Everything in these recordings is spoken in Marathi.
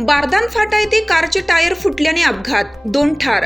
बारदान फाटा येथे कारचे टायर फुटल्याने अपघात. दोन ठार.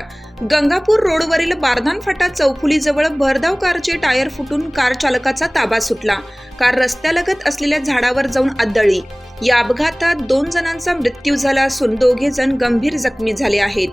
गंगापूर रोडवरील बारदान फाटा चौफुलीजवळ भरधाव कारचे टायर फुटून कार चालकाचा ताबा सुटला. कार रस्त्यालगत असलेल्या झाडावर जाऊन आदळली. या अपघातात दोन जणांचा मृत्यू झाला असून दोघे जण गंभीर जखमी झाले आहेत.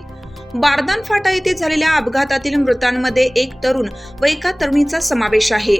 बारदान फाटा येथे झालेल्या अपघातातील मृतांमध्ये एक तरुण व एका तरुणीचा समावेश आहे.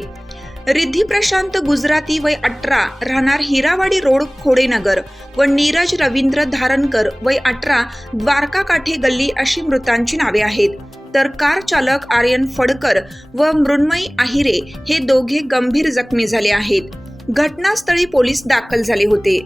रिद्धी प्रशांत गुजराती वय अठरा राहणार हिरावाडी रोड खोडेनगर. व नीरज रवींद्र धारणकर वय अठरा द्वारका काठे गल्ली अशी मृतांची नावे आहेत. तर कार चालक आर्यन फडकर व मृण्मयी आहिरे हे दोघे गंभीर जखमी झाले आहेत. घटनास्थळी पोलीस दाखल झाले होते.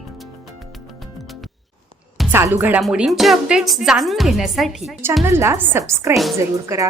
चालू घडामोडींचे अपडेट्स जाणून घेण्यासाठी चॅनलला सबस्क्राईब जरूर करा.